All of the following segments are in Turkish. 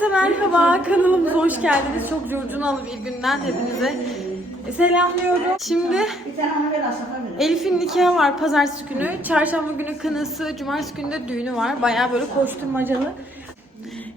Herkese merhaba, kanalımıza hoş geldiniz. Çok curcunalı bir günden hepinize selamlıyorum. Şimdi Elif'in nikahı var pazartesi günü. Çarşamba günü kınası, cumartesi günü de düğünü var. Bayağı böyle koşturmacalı.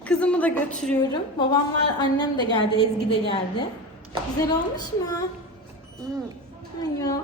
Kızımı da götürüyorum. Babamlar, annem de geldi, Ezgi de geldi. Güzel olmuş mu? Hı. Ya.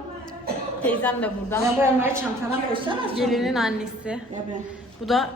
Teyzem de burada. Ya bu elmayı çantana koysana. Gelinin annesi. Ya ben. Bu da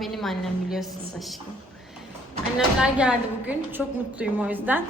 benim annem biliyorsunuz aşkım. Annemler geldi bugün. Çok mutluyum o yüzden.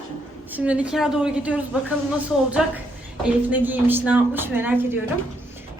Şimdi nikaha doğru gidiyoruz. Bakalım nasıl olacak. Elif ne giymiş, ne yapmış merak ediyorum.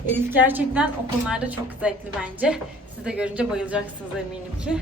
Elif gerçekten o konularda çok zevkli bence. Siz de görünce bayılacaksınız eminim ki.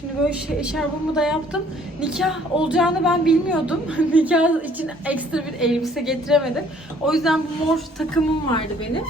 Şimdi böyle şey, eşarbımı da yaptım. Nikah olacağını ben bilmiyordum. Nikah için ekstra bir elbise getiremedim. O yüzden bu mor takımım vardı benim.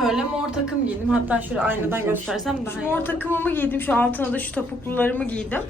Şöyle mor takım giydim. Hatta şöyle aynadan göstersem daha iyi. Mor takımımı giydim. Şu altına da şu topuklularımı giydim.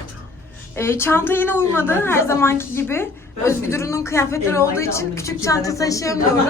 Ee, çanta yine uymadı her zamanki gibi. Özgü Duru'nun kıyafetleri olduğu için küçük çanta taşıyamıyorum.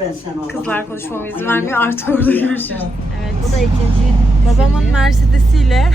Ben sen ol. Kızlar konuşmama izin vermiyor. Artık orada görüşürüz. Evet. Bu da ikinci. Babamın Mercedes'iyle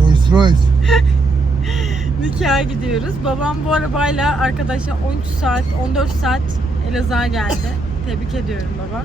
Rolls Royce. nikaha gidiyoruz. Babam bu arabayla arkadaşlar 13 saat, 14 saat Elazığ'a geldi. Tebrik ediyorum baba.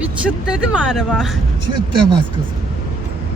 Bir çıt dedi mi araba? Çıt demez kızım.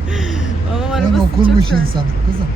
Babam Ben arabası okumuş çok insanım kızım.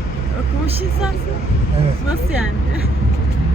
Okumuş insansın. Evet. Nasıl yani?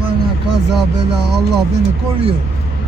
Bana kaza bela Allah beni koruyor.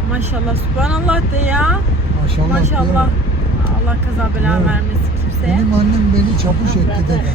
Maşallah, subhanallah de ya. Maşallah. Maşallah. diyorum. Allah kaza bela Evet. vermesin kimseye. Benim annem beni çapuş etti dedi.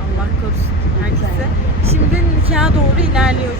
Allah korusun herkese. Şimdi nikaha doğru ilerliyoruz.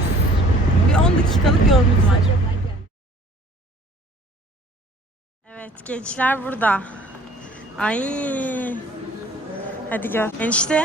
Bir 10 dakikalık yolumuz var. Evet gençler burada. Ay. Hadi gel. Enişte.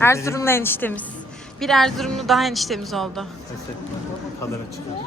Erzurumlu eniştemiz. Bir Erzurumlu daha eniştemiz oldu. Kadara çıkıyor.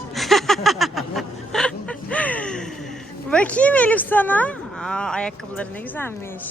Bakayım Elif sana. Aa, ayakkabıları ne güzelmiş.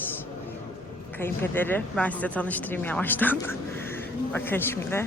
Kayınpederi. Ben size tanıştırayım yavaştan. Bakın şimdi.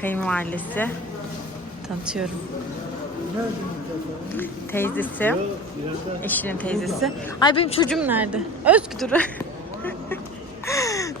Kayınvalidesi. Tanıtıyorum. Teyzesi. Eşinin teyzesi. Ay benim çocuğum nerede? Özgü Duru.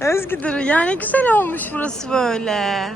Özgü Duru. Ya ne güzel olmuş burası böyle.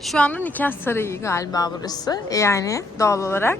Şu anda nikah sarayı galiba burası. Yani doğal olarak.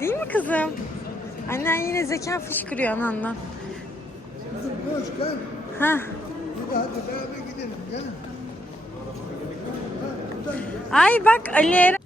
Değil mi kızım? Annen yine zeka fışkırıyor anandan. Kızım koş gel. Hah. Hadi beraber gidelim gel. Ay bak Ali Eren-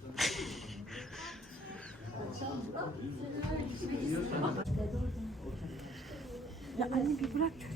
Ya anne bir bırak çocuğu.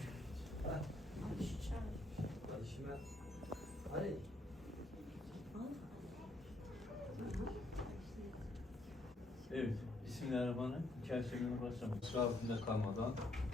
Evet. Bismillahirrahmanirrahim. İşlemine başlamak. Sıra altında kalmadan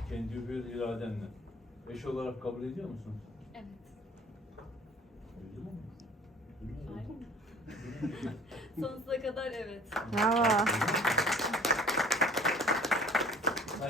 kendi bir iradenle. Eş olarak kabul ediyor musun? Evet. Öyle mi? Sonsuza kadar evet. Bravo.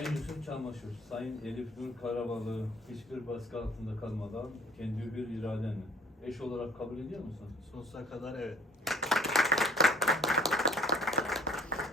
Sayın Yusuf Çalmaşır, Sayın Elif Nur Karabalı hiçbir baskı altında kalmadan kendi bir iradenle. Eş olarak kabul ediyor musun? Sonsuza kadar evet.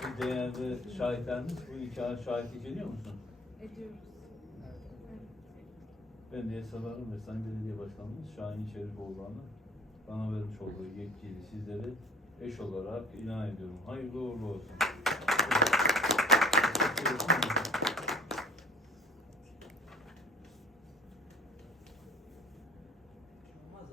Şimdi değerli şahitlerimiz bu nikaha şahitlik ediyor musun? Ediyoruz. Ben de yasalarım ve Sayın Belediye Başkanımız Şahin Şerifoğlu'na bana vermiş olduğu yetkiyle sizleri eş olarak ilan ediyorum. Hayırlı uğurlu olsun.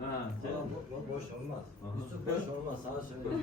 Ha, sen- Bo- Boş olmaz. Yusuf boş olmaz sana söyleyeyim.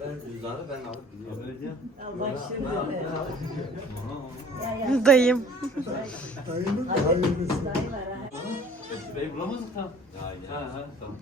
Ben cüzdanı ben alıp gidiyorum. Allah şimdi. Aha. Dayım. Dayının hayırlısı. Dayı var ha. Bey bulamaz mı tam? Ha, ha, tamam.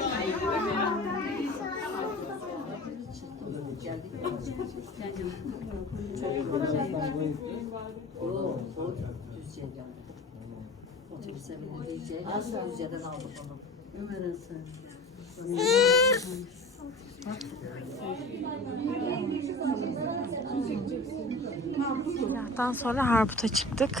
Daha sonra Harput'a çıktık.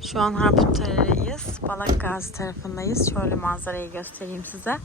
Şu an Harput'tayız. Balak Gazi tarafındayız. Şöyle manzarayı göstereyim size.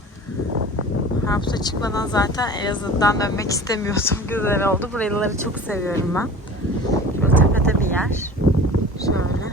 Harput'a çıkmadan zaten Elazığ'dan dönmek istemiyordum. Güzel oldu. Buraları çok seviyorum ben. Böyle tepede bir yer. Şöyle.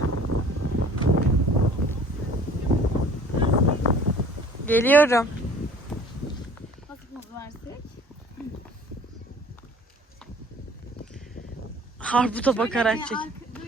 Geliyorum. Nasıl poz versek? Harbuta bakarak çek.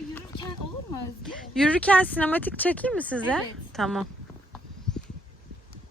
yürürken olur mu Özge? Yürürken sinematik çekeyim mi size? Evet. Tamam.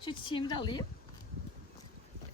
Şu çiçeğimi de alayım.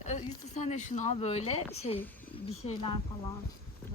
Ö- Yusuf sen de şunu al böyle şey bir şeyler falan.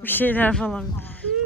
Bir şeyler falan.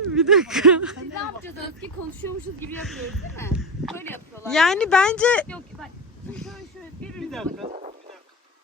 Bir dakika. Biz ne yapacağız Özge? Konuşuyormuşuz gibi yapıyoruz değil mi? Böyle yapıyorlar. Yani bence Yok bak. Şöyle şöyle Bir dakika, bir dakika.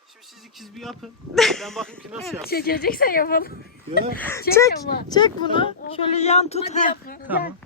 Şimdi siz ikiz bir yapın. Ben bakayım ki nasıl yapsın. çekeceksen yapalım. Ya. Çek, Çek. ama. çek bunu. Şöyle yan tut. Hadi ha. yap. Tamam.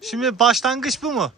Şimdi başlangıç bu mu?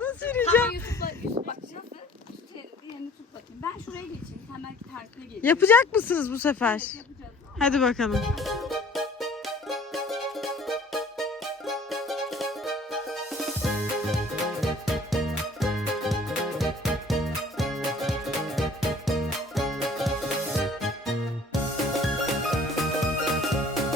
Nasıl yürüyeceğim? Tamam Yusuf bak, Yusuf bak nasıl? Tut elini, diğerini tut bakayım. Ben şuraya geçeyim. Sen belki tersine geç. Yapacak mısınız bu sefer? Yapacağız. Hadi bakalım.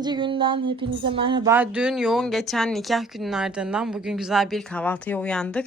İkinci günden hepinize merhaba. Dün yoğun geçen nikah günün ardından bugün güzel bir kahvaltıya uyandık.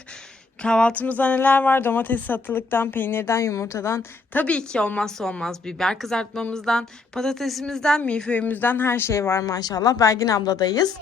Kahvaltımızda neler var? Domates satılıktan, peynirden, yumurtadan, tabii ki olmazsa olmaz biber kızartmamızdan, patatesimizden, milföyümüzden her şey var maşallah. Belgin abladayız.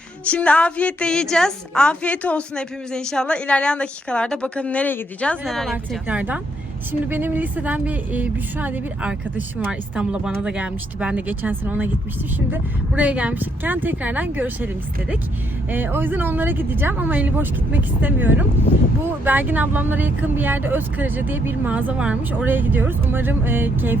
Şimdi afiyetle yiyeceğiz. Afiyet olsun hepimize inşallah. İlerleyen dakikalarda bakalım nereye gideceğiz, neler yapacağız. tekrardan. Şimdi benim liseden bir e, Büşra diye bir arkadaşım var. İstanbul'a bana da gelmişti. Ben de geçen sene ona gitmiştim. Şimdi buraya gelmişken tekrardan görüşelim istedik. E, o yüzden onlara gideceğim ama eli boş gitmek istemiyorum. Bu Belgin ablamlara yakın bir yerde Özkaraca diye bir mağaza varmış. Oraya gidiyoruz. Umarım e, keyif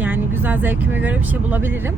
yani güzel zevkime göre bir şey bulabilirim.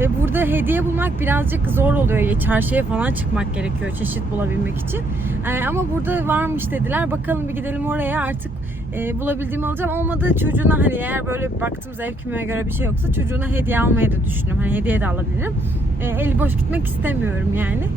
E, burada hediye bulmak birazcık zor oluyor. Ya, Çarşıya falan çıkmak gerekiyor çeşit bulabilmek için. E, ama burada varmış dediler. Bakalım bir gidelim oraya artık e, bulabildiğimi alacağım. Olmadı çocuğuna hani eğer böyle baktım zevkime göre bir şey yoksa çocuğuna hediye almayı da düşünüyorum. Hani hediye de alabilirim. E, eli boş gitmek istemiyorum yani.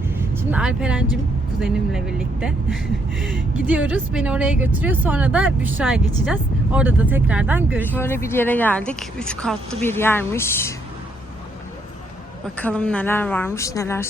Şimdi Alperen'cim kuzenimle birlikte gidiyoruz. Beni oraya götürüyor. Sonra da Büşra'ya geçeceğiz. Orada da tekrardan görüşürüz. Şöyle bir yere geldik. Üç katlı bir yermiş. Bakalım neler varmış neler.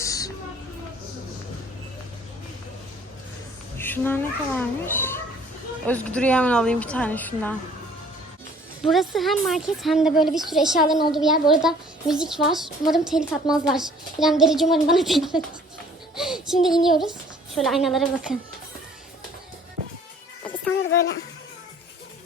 Şunlar ne kadarmış? Özgü Duru'ya hemen alayım bir tane şundan. Burası hem market hem de böyle bir sürü eşyaların olduğu bir yer. Bu arada müzik var. Umarım telif atmazlar. İrem Derici umarım bana telif etmez. Şimdi iniyoruz. Şöyle aynalara bakın. Biz sana böyle...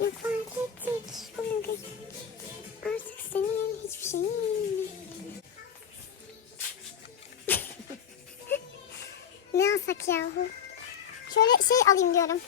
Ne fark ettik bugün? Artık senin hiçbir şeyin. ne alsak yahu? Şöyle şey alayım diyorum.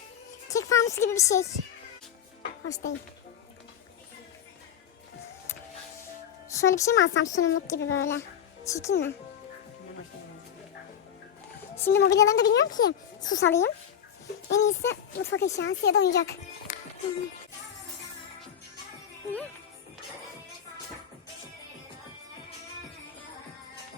Kek fanusu gibi bir şey. Hoş değil. Şöyle bir şey mi alsam sunumluk gibi böyle? Çirkin mi? Şimdi mobilyalarını da bilmiyorum ki. Sus alayım. En iyisi mutfak eşyası ya da oyuncak.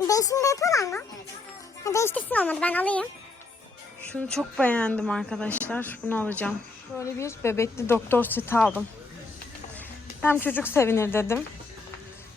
Değişim de yapıyorlar mı? Ha, değiştirsin olmadı ben alayım. Şunu çok beğendim arkadaşlar. Bunu alacağım. Böyle bir bebekli doktor seti aldım. Hem çocuk sevinir dedim.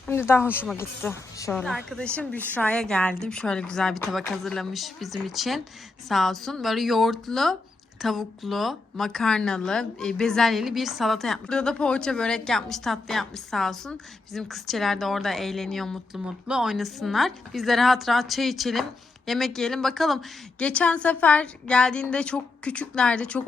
Hem de daha hoşuma gitti. Şöyle. Arkadaşım Büşra'ya geldim. Şöyle güzel bir tabak hazırlamış bizim için. Sağ olsun. Böyle yoğurtlu, tavuklu, makarnalı, e, bezelyeli bir salata yapmış. Burada da poğaça börek yapmış, tatlı yapmış sağ olsun. Bizim kızçeler de orada eğleniyor mutlu mutlu. Oynasınlar. Biz de rahat rahat çay içelim. Yemek yiyelim bakalım. Geçen sefer geldiğinde çok küçüklerdi, çok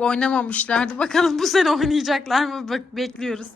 oynamamışlardı. Bakalım bu sene oynayacaklar mı? Bak bekliyoruz.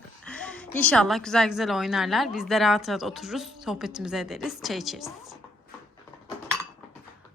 İnşallah güzel güzel oynarlar. Biz de rahat rahat otururuz, sohbetimizi ederiz, çay içeriz.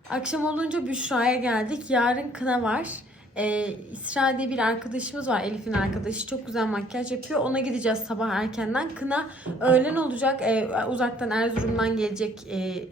Akşam olunca Büşra'ya geldik. Yarın kına var. Ee, İsra diye bir arkadaşımız var. Elif'in arkadaşı. Çok güzel makyaj yapıyor. Ona gideceğiz sabah erkenden. Kına öğlen olacak. Ee, uzaktan Erzurum'dan gelecek. Ee,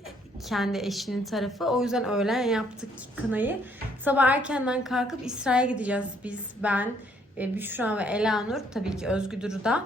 kendi eşinin tarafı. O yüzden öğlen yaptık kınayı. Sabah erkenden kalkıp İsra'ya gideceğiz biz. Ben, e, Büşra ve Elanur. Tabii ki Özgü Duru da.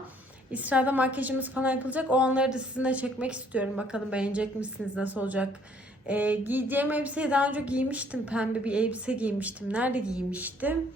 İsra'da makyajımız falan yapılacak. O anları da sizinle çekmek istiyorum. Bakalım beğenecek misiniz? Nasıl olacak? E, giydiğim elbiseyi daha önce giymiştim. Pembe bir elbise giymiştim. Nerede giymiştim?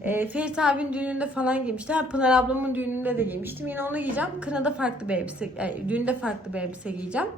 E, Ferit abinin düğününde falan giymiştim. Ha, Pınar ablamın düğününde de giymiştim. Yine onu giyeceğim. Kınada farklı bir elbise, e, düğünde farklı bir elbise giyeceğim.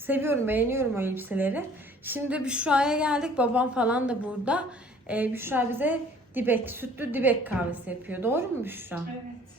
Seviyorum, beğeniyorum o elbiseleri. Şimdi Büşra'ya geldik. Babam falan da burada. E, Büşra bize dibek, sütlü dibek kahvesi yapıyor. Doğru mu Büşra? Evet.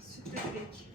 Sütlü direk.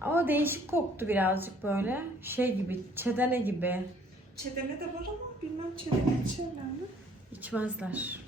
Ama değişik koktu birazcık böyle. Şey gibi, çedene gibi. Çedene de var ama bilmem çedene içerler mi? İçmezler.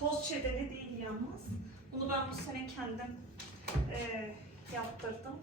Toz çedene değil yalnız. Bunu ben bu sene kendim eee yaptırdım.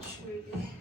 Şöyle.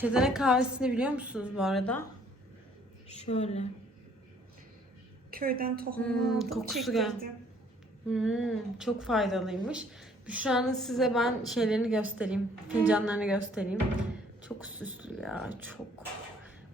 Çedene kahvesini biliyor musunuz bu arada? Şöyle. Köyden tohumunu Hmm, aldım, kokusu gel-. Hmm, çok faydalıymış. Büşra'nın size ben şeylerini göstereyim. Fincanlarını göstereyim. Çok süslü ya çok.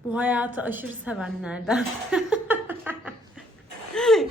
Bu hayatı aşırı sevenlerden.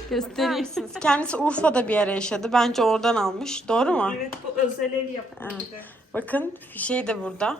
Göstereyim. Kendisi Urfa'da bir ara yaşadı. Bence oradan almış. Doğru mu? Evet bu özel el yapımı Evet. bir de. Bakın şey de burada.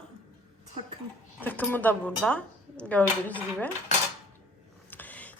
Takım. Takımı da burada. Gördüğünüz gibi.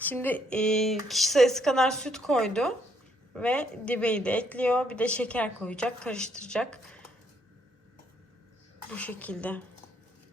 Şimdi e, kişi sayısı kadar süt koydu. Ve dibeyi de ekliyor. Bir de şeker koyacak. Karıştıracak. Bu şekilde.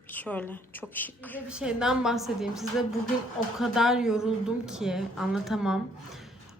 Şöyle. Çok şık. Size bir şeyden bahsedeyim. Size bugün o kadar yoruldum ki anlatamam.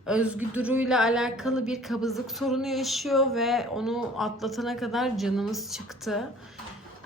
Özgü Duru'yla alakalı bir kabızlık sorunu yaşıyor ve onu atlatana kadar canımız çıktı.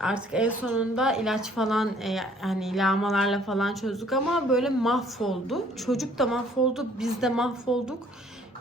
Artık en sonunda ilaç falan e, hani lağmalarla falan çözdük ama böyle mahvoldu. Çocuk da mahvoldu, biz de mahvolduk.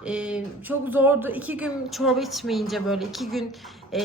E, çok zordu. İki gün çorba içmeyince böyle iki gün e,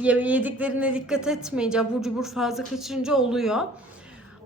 ye- yediklerine dikkat etmeyince abur cubur fazla kaçırınca oluyor.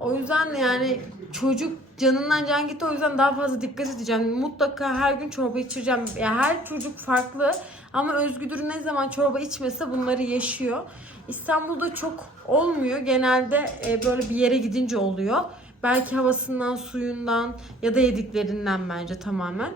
O yüzden yani çocuk canından can gitti o yüzden daha fazla dikkat edeceğim. Mutlaka her gün çorba içireceğim. Ya her çocuk farklı ama Özgüdür ne zaman çorba içmese bunları yaşıyor. İstanbul'da çok olmuyor. Genelde e, böyle bir yere gidince oluyor. Belki havasından, suyundan ya da yediklerinden bence tamamen.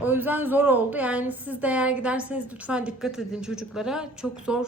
O yüzden zor oldu. Yani siz de eğer giderseniz lütfen dikkat edin çocuklara. Çok zor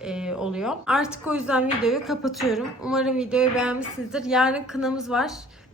e, oluyor. Artık o yüzden videoyu kapatıyorum. Umarım videoyu beğenmişsinizdir. Yarın kınamız var.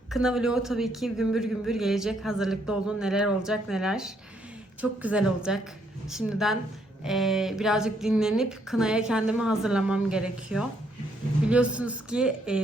Kına vlogu tabii ki gümbür gümbür gelecek. Hazırlıklı olun. Neler olacak neler. Çok güzel olacak. Şimdiden e, birazcık dinlenip kınaya kendimi hazırlamam gerekiyor. Biliyorsunuz ki e,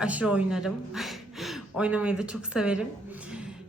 aşırı oynarım. Oynamayı da çok severim.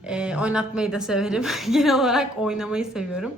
E, oynatmayı da severim. Genel olarak oynamayı seviyorum.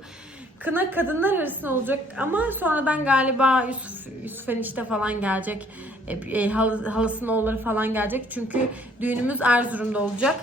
Kına kadınlar arasında olacak ama sonradan galiba Yusuf, Yusuf enişte falan gelecek. E, e, hal, oğulları falan gelecek. Çünkü düğünümüz Erzurum'da olacak.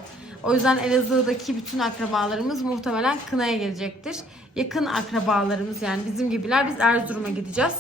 O yüzden Elazığ'daki bütün akrabalarımız muhtemelen kınaya gelecektir. Yakın akrabalarımız yani bizim gibiler biz Erzurum'a gideceğiz.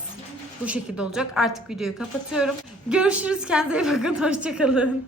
Bu şekilde olacak. Artık videoyu kapatıyorum. Görüşürüz. Kendinize iyi bakın. Hoşçakalın.